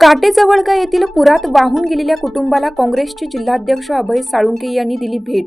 काटेजवळगा येथील पुरात वाहून गेलेल्या कुटुंबाला काँग्रेसचे जिल्हाध्यक्ष अभय साळुंके यांनी दिली भेट.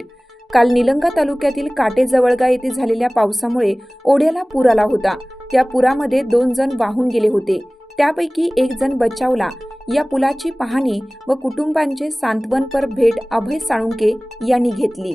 काल निलंगा तालुक्यातील काटेजवळगा येथे झालेल्या पावसामुळे ओढ्याला पूर आला होता. त्या पुरामध्ये दोन जण वाहून गेले होते. त्यापैकी एक जण बचावला. या पुलाची पाहणी व कुटुंबांचे सांत्वनपर भेट अभय साळुंके यांनी घेतली.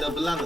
दबला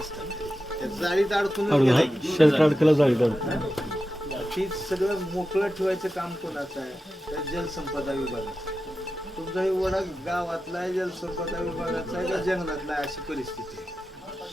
ती सगळं मोकळं ठेवायचं काम कोणाचं आहे? त्या जलसंपदा विभागाचं. तुमचा हे वडा गावातला आहे जलसंपदा विभागाचा आहे का जंगलातला आहे अशी परिस्थिती आहे?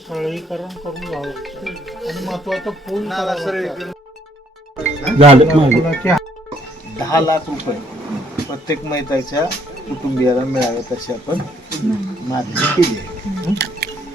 सरळीकरण करून घ्यावं. आणि महत्वाचं पूल नाला सरळीकरण. झालं मागे? पुलाची दहा लाख रुपये प्रत्येक मैताच्या कुटुंबियाला मिळावेत अशी आपण मागणी केली आहे.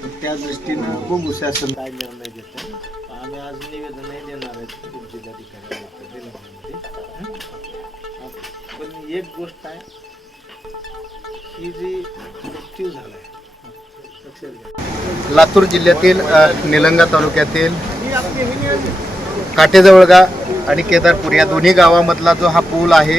तर त्या दृष्टीनं बघू शासन काय निर्णय घेतं आम्ही आज निवेदनही देणार आहेत. हं? पण एक गोष्ट आहे ही जी मृत्यू लक्षात घ्या लातूर जिल्ह्यातील निलंगा तालुक्यातील काटेजवळगा आणि केदारपूर या दोन्ही गावामधला जो हा पूल आहे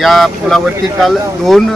या पुलावरती काल दोन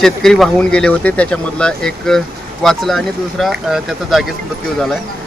शेतकरी वाहून गेले होते त्याच्यामधला एक वाचला आणि दुसरा त्याचा जागीच मृत्यू झाला आहे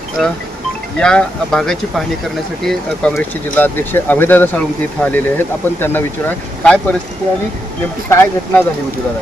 या भागाची पाहणी करण्यासाठी काँग्रेसचे जिल्हाध्यक्ष अभयदादा साळुंके इथं आलेले आहेत. आपण त्यांना विचारूया काय परिस्थिती आणि नेमकी काय घटना झाली होती दादा?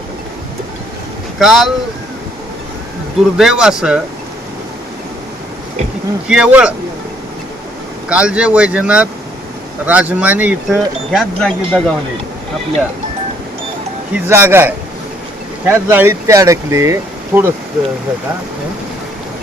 काल दुर्दैव असं केवळ काल जे वैजनाथ राजमाने इथं ह्याच जागी दगावले आपल्या ही जागा आहे. ह्या जाळीत ते अडकले थोडस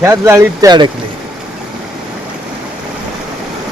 ह्या जाळीत ते अडकले.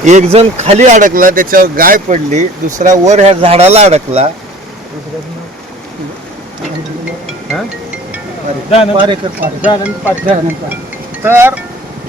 एक जण खाली अडकला त्याच्यावर गाय पडली दुसरा वर ह्या झाडाला अडकला. हा? तर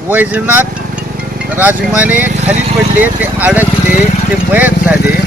वैजनाथ राजमाने खाली पडले ते अडकले ते मयत झाले.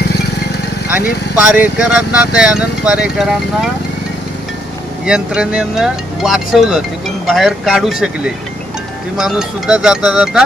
आणि पारेकरांना दयानंद पारेकरांना यंत्रणेनं वाचवलं तिथून बाहेर काढू शकले. ती माणूस सुद्धा जाता जाता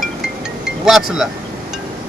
वाचला.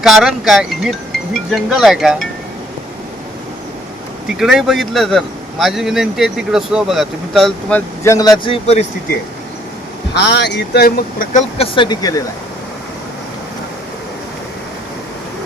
कारण काय? ही ही जंगल आहे का? तिकडेही बघितलं तर माझी विनंती आहे तिकडं सुद्धा बघा. तुम्ही तर तुम्हाला जंगलाची परिस्थिती आहे. हा इथं मग प्रकल्प कशासाठी केलेला आहे?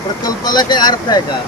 प्रकल्पाला काही अर्थ आहे का?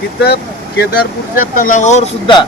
तिथं केदारपूरच्या तलावावर सुद्धा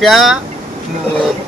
त्या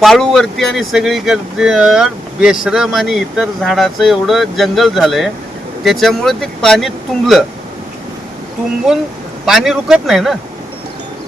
पाळूवरती आणि सगळीकडे बेश्रम आणि इतर झाडाचं एवढं जंगल झालंय. त्याच्यामुळे ते पाणी तुंबलं. तुंबून पाणी रुकत नाही ना.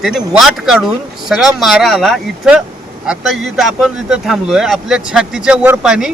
त्यांनी वाट काढून सगळा मारा आला. इथं आता जिथं आपण जिथं थांबलोय आपल्या छातीच्या वर पाणी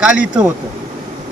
काल इथं होतं.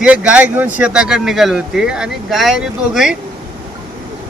ते गाय घेऊन शेताकडे निघाले होते आणि गाय आणि दोघंही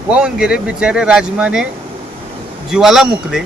वाहून गेले. बिचारे राजमाने जीवाला मुकले.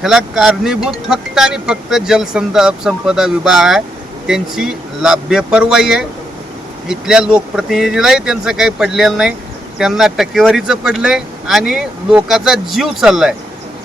ह्याला कारणीभूत फक्त आणि फक्त जलसंदा संपदा विभाग आहे. त्यांची ला बेपर्वाई आहे. इथल्या लोकप्रतिनिधीलाही त्यांचं काही पडलेलं नाही. त्यांना टक्केवारीचं पडलंय आणि लोकाचा जीव चाललाय.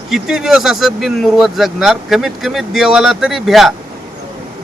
किती दिवस असं बिनमुरवत जगणार? कमीत कमी देवाला तरी भ्या.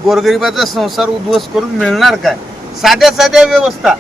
गोरगरिबाचा संसार उद्ध्वस्त करून मिळणार काय? साध्या साध्या व्यवस्था.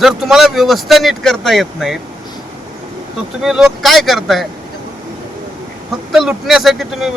जर तुम्हाला व्यवस्था नीट करता येत नाहीत तर तुम्ही लोक काय करताय? फक्त लुटण्यासाठी तुम्ही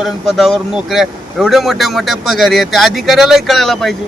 आणि पदावर नोकऱ्या एवढ्या मोठ्या मोठ्या पगारी आहेत त्या अधिकाऱ्यालाही कळायला पाहिजे.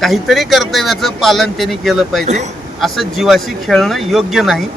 काहीतरी कर्तव्याचं पालन त्यांनी केलं पाहिजे. असं जीवाशी खेळणं योग्य नाही.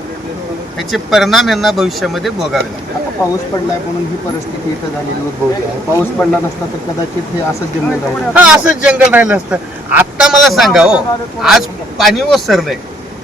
त्याचे परिणाम यांना भविष्यामध्ये भोगावे लागतात. आता पाऊस पडलाय म्हणून ही परिस्थिती इथं झालेली उद्भवली आहे पाऊस पडला नसता तर कदाचित हे असंच जंगल राहिलं हा असंच जंगल राहिलं असतं. आता मला सांगा हो आज पाणी ओसरलंय.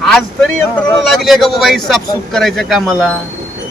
आज तरी यंत्रणा लागली आहे का बाबा ही साफसूफ करायच्या कामाला?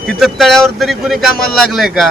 तिथं तळ्यावर तरी कुणी कामाला लागलंय का?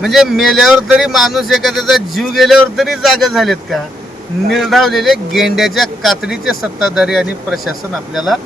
म्हणजे मेल्यावर तरी माणूस एखाद्याचा जीव गेल्यावर तरी जागा झालेत का? निर्धावलेले गेंड्याच्या कातडीचे सत्ताधारी आणि प्रशासन आपल्याला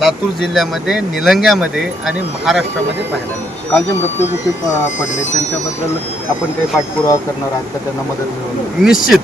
लातूर जिल्ह्यामध्ये निलंग्यामध्ये आणि महाराष्ट्रामध्ये पाहायला मिळतं. काल जे मृत्यूमुखी पडले त्यांच्याबद्दल आपण काही पाठपुरावा करणार आहात का? त्यांना मदत मिळवून. निश्चित.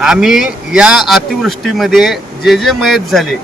आम्ही या अतिवृष्टीमध्ये जे जे मयत झाले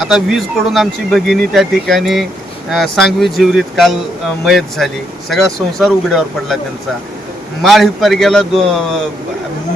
आता वीज पडून आमची भगिनी त्या ठिकाणी सांगवी जिवरीत काल मयत झाली. सगळा संसार उघड्यावर पडला त्यांचा. माळ हिप्पार गेला दो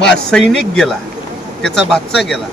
मा सैनिक गेला. त्याचा भातचा गेला.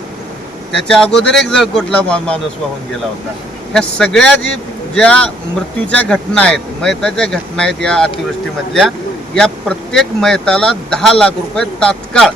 त्याच्या अगोदर एक जळकोटला मा माणूस वाहून गेला होता. ह्या सगळ्या जी ज्या मृत्यूच्या घटना आहेत मयताच्या घटना आहेत या अतिवृष्टीमधल्या या प्रत्येक मयताला दहा लाख रुपये तात्काळ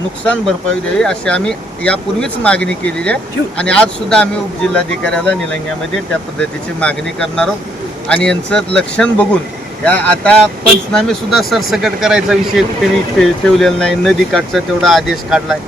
नुकसान भरपाई द्यावी अशी आम्ही यापूर्वीच मागणी केलेली आहे. आणि आज सुद्धा आम्ही उपजिल्हाधिकाऱ्याला निलंग्यामध्ये त्या पद्धतीची मागणी करणार आहोत. आणि यांचं लक्षण बघून या आता पंचनामे सुद्धा सरसकट करायचा विषय त्यांनी ठेवलेला नाही. नदी काठचा तेवढा आदेश काढलाय.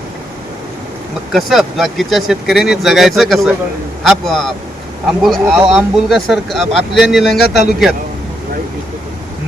मग कसं? बाकीच्या शेतकऱ्यांनी जगायचं कसं? हा आंबुल आंबुलगा सर आपल्या निलंगा तालुक्यात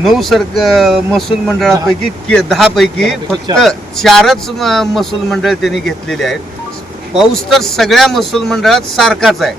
नऊ सरक महसूल मंडळापैकी के दहा पैकी फक्त चारच महसूल मंडळ त्यांनी घेतलेले आहेत. पाऊस तर सगळ्या महसूल मंडळात सारखाच आहे.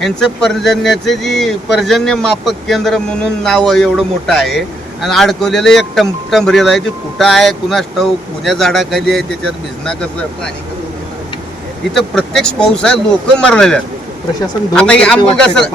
यांचं पर्जन्याचे जी पर्जन्य मापक केंद्र म्हणून नाव एवढं मोठं आहे आणि अडकवलेलं एक टम टंबरेल आहे. ते कुठं आहे? कुणास ठाऊक कुण्या झाडाखाली आहे? त्याच्यात भिजना कसं पाणी कसं इथं प्रत्यक्ष पाऊस आहे. लोक मरलेले आहेत. प्रशासन आंबुलगा सर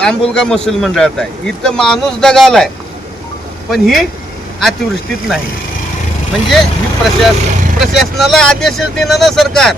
आंबुलगा महसूल मंडळात आहे. इथं माणूस दगावलाय पण ही अतिवृष्टीत नाही. म्हणजे ही प्रशासन प्रशासनाला आदेशच देणार ना सरकार.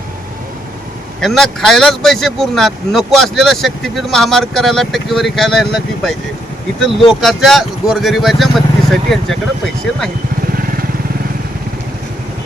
यांना खायलाच पैसे पुरणार नको असलेला शक्तीपीठ महामार्ग करायला टक्केवारी खायला यांना ती पाहिजे. इथं लोकांच्या गोरगरिबाच्या मदतीसाठी यांच्याकडे पैसे नाहीत.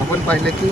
आपण पाहिलं की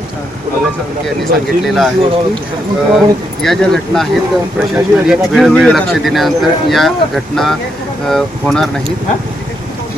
यांनी सांगितलेलं आहे की या ज्या घटना आहेत प्रशासनाने वेळोवेळी लक्ष दिल्यानंतर या घटना होणार नाहीत.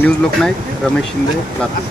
न्यूज लोकनायक रमेश शिंदे लातूर